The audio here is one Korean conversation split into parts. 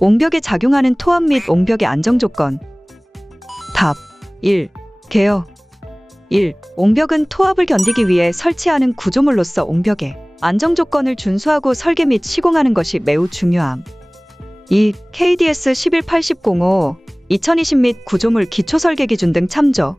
옹벽에 작용하는 토합 및 옹벽의 안정 조건. 답 1. 개요 1. 옹벽은 토합을 견디기 위해 설치하는 구조물로서 옹벽의 안정 조건을 준수하고 설계 및 시공하는 것이 매우 중요함. 2. KDS 118005 2020 및 구조물 기초 설계 기준 등 참조.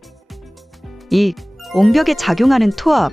2. 옹벽에 작용하는 토합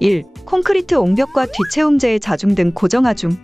1. 콘크리트 옹벽과 뒷채움제의 자중 등 고정 하중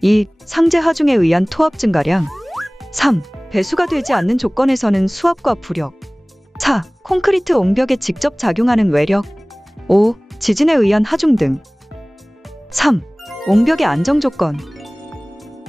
2. 상제 하중에 의한 토합 증가량 3. 배수가 되지 않는 조건에서는 수압과 부력 4. 콘크리트 옹벽에 직접 작용하는 외력 5. 지진에 의한 하중 등 3. 옹벽의 안정 조건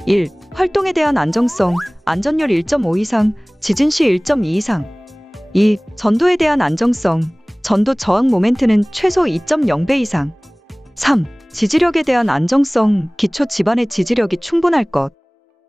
1. 활동에 대한 안정성, 안전율 1.5 이상, 지진 시 1.2 이상 2. 전도에 대한 안정성, 전도 저항 모멘트는 최소 2.0배 이상 3. 지지력에 대한 안정성, 기초 집안의 지지력이 충분할 것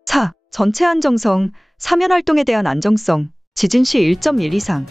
4. 전체 안정성, 사면 활동에 대한 안정성, 지진 시 1.1 이상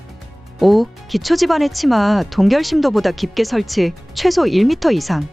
5. 기초 집안의 치마, 동결 심도보다 깊게 설치, 최소 1m 이상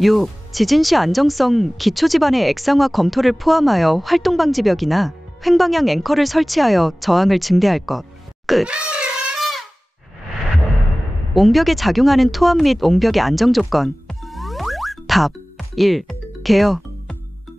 6. 지진 시 안정성, 기초 집안의 액상화 검토를 포함하여 활동 방지벽이나 횡방향 앵커를 설치하여 저항을 증대할 것. 끝. 옹벽에 작용하는 토합 및 옹벽의 안정 조건. 답 1. 개요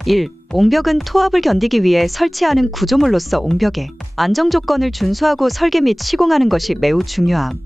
1. 옹벽은 토합을 견디기 위해 설치하는 구조물로서 옹벽의 안정 조건을 준수하고 설계 및 시공하는 것이 매우 중요함.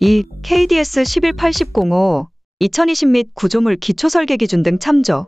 2. KDS 118005 2020 및 구조물 기초 설계 기준 등 참조.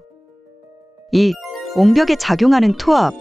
2. 옹벽에 작용하는 토합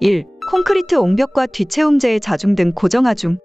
1. 콘크리트 옹벽과 뒷채움제의 자중 등 고정 하중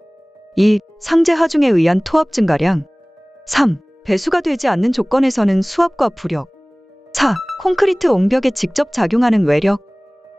2. 상제 하중에 의한 토합 증가량 3. 배수가 되지 않는 조건에서는 수압과 부력 4. 콘크리트 옹벽에 직접 작용하는 외력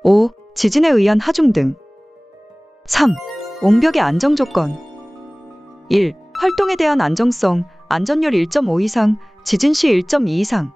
5. 지진에 의한 하중 등 3. 옹벽의 안정 조건 1. 활동에 대한 안정성, 안전율 1.5 이상, 지진 시 1.2 이상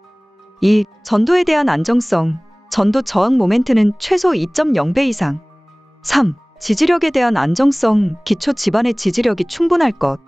2. 전도에 대한 안정성, 전도 저항 모멘트는 최소 2.0배 이상 3. 지지력에 대한 안정성, 기초 집안의 지지력이 충분할 것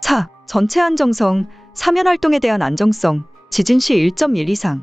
4. 전체 안정성, 사면 활동에 대한 안정성, 지진 시 1.1 이상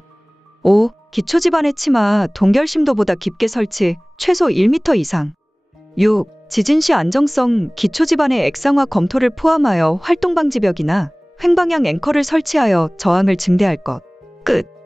5. 기초 집안의 치마, 동결 심도보다 깊게 설치, 최소 1m 이상 6. 지진 시 안정성, 기초 집안의 액상화 검토를 포함하여 활동 방지벽이나 횡방향 앵커를 설치하여 저항을 증대할 것. 끝.